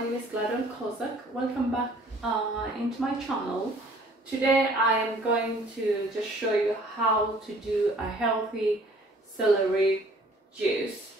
my name is Gladwell Kozak. Welcome back uh, into my channel. Today I am going to just show you how to do a healthy celery juice.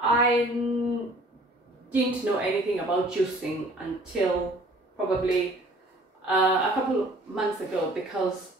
I didn't know anything about juicing until probably uh, a couple of months ago because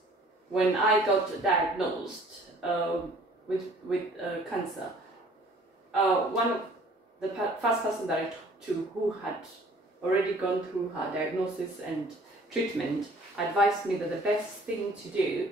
when I got diagnosed uh, with, with uh, cancer, uh, one of the first person that I talked to who had already gone through her diagnosis and treatment advised me that the best thing to do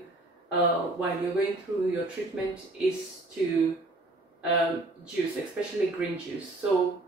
uh, while you're going through your treatment is to um, juice, especially green juice. So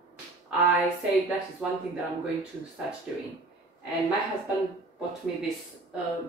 I say that is one thing that I'm going to start doing. And my husband bought me this uh,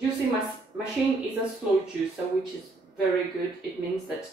juicing machine is a slow juicer, which is very good. It means that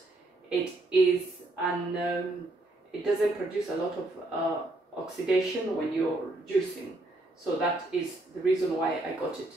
it is an um, it doesn't produce a lot of uh, oxidation when you're juicing. So that is the reason why I got it.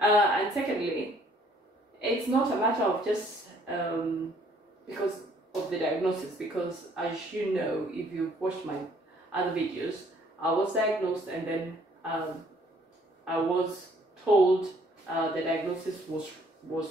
Uh, and secondly, it's not a matter of just um, because of the diagnosis, because as you know, if you've watched my other videos, I was diagnosed and then um, I was told uh, the diagnosis was was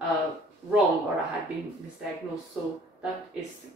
uh, wrong or I had been misdiagnosed. So that is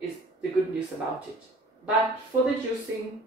is the good news about it. But for the juicing,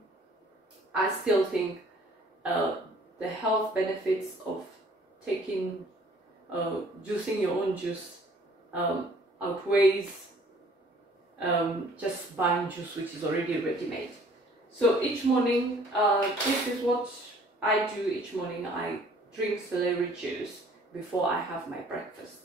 I still think uh, the health benefits of taking uh, juicing your own juice um, outweighs um, just buying juice which is already ready made. So each morning, uh, this is what I do each morning. I drink celery juice before I have my breakfast.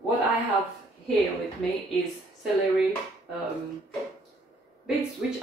What I have here with me is celery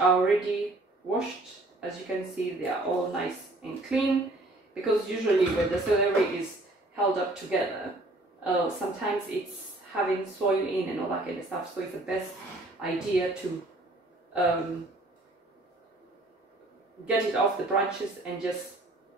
are already washed. As you can see they are all nice and clean because usually when the celery is held up together uh, sometimes it's having soil in and all that kind of stuff. So it's the best idea to um, get it off the branches and just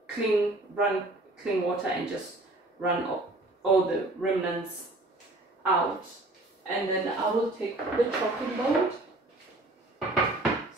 clean run clean water and just run all, all the remnants out. And then I will take the chopping board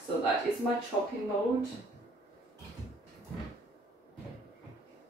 so that is my chopping mode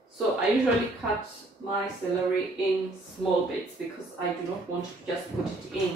so I usually cut my celery in small bits because I do not want to just put it in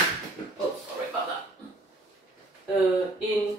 oh sorry about that uh, in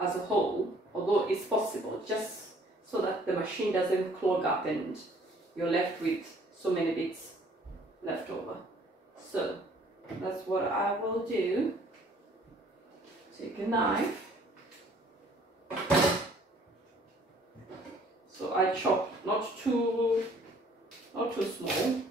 as a whole although it's possible just so that the machine doesn't clog up and you're left with so many bits left over. So that's what I will do. Take a knife. So I chop not too not too small,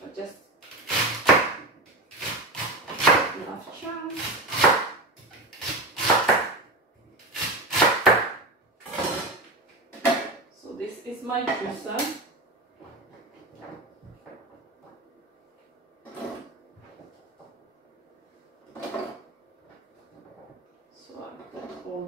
but just enough chunks. So this is my juicer.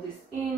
This in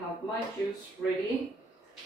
have my juice ready.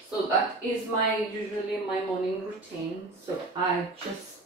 So that is my usually my morning routine. So I just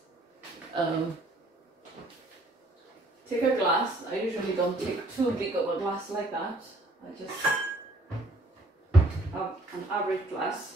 um, take a glass. I usually don't take too big of a glass like that. I just have an average glass.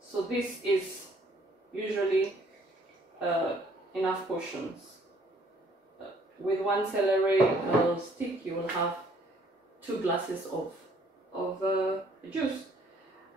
So this is usually uh, enough portions. Uh, with one celery uh, stick you will have two glasses of, of uh, juice.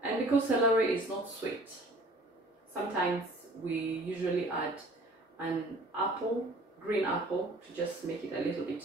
And because celery is not sweet, sometimes we usually add an apple, green apple, to just make it a little bit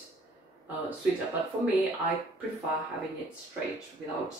uh, sweeter. But for me, I prefer having it straight without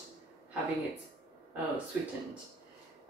having it uh, sweetened.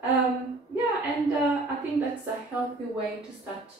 Um, yeah, and uh, I think that's a healthy way to start,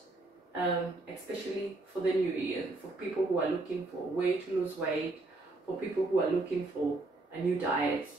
um, especially for the new year, for people who are looking for a way to lose weight, for people who are looking for a new diet,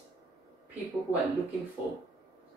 people who are looking for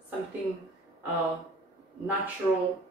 something uh, natural,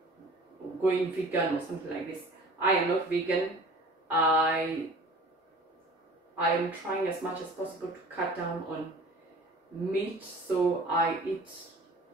going vegan or something like this. I am not vegan. I I am trying as much as possible to cut down on meat. So I eat.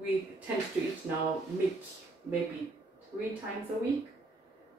We tend to eat now meat maybe three times a week.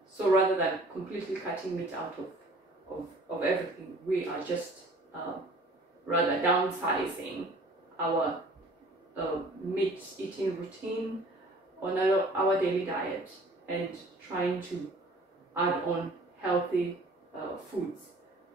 So rather than completely cutting meat out of of, of everything, we are just uh, rather downsizing our uh, meat eating routine on our, our, daily diet and trying to add on healthy uh, foods.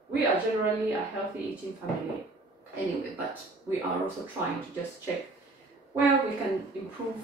We are generally a healthy eating family anyway, but we are also trying to just check where we can improve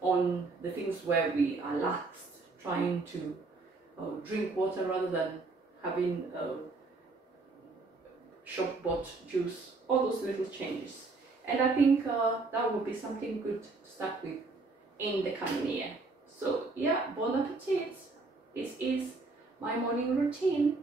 on the things where we are lax, trying to uh, drink water rather than having uh, shop bought juice, all those little changes. And I think uh, that would be something good to start with in the coming year. So yeah, bon appetit. This is my morning routine.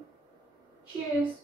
Cheers.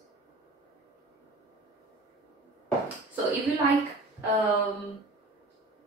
So if you like um,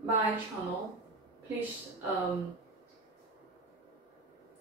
my channel, please um,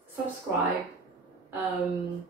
subscribe, um,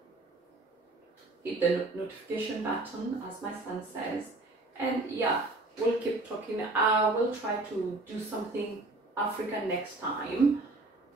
hit the notification button as my son says, and yeah, we'll keep talking. I will try to do something African next time.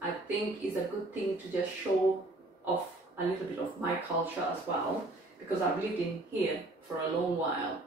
I think is a good thing to just show off a little bit of my culture as well because I've lived in here for a long while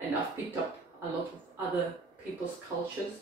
and I've picked up a lot of other people's cultures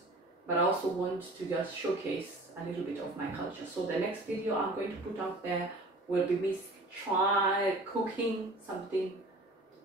but I also want to just showcase a little bit of my culture. So the next video I'm going to put out there will be me try cooking something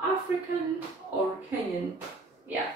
African or Kenyan. Yeah.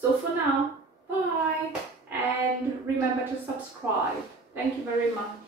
So for now, bye and remember to subscribe. Thank you very much.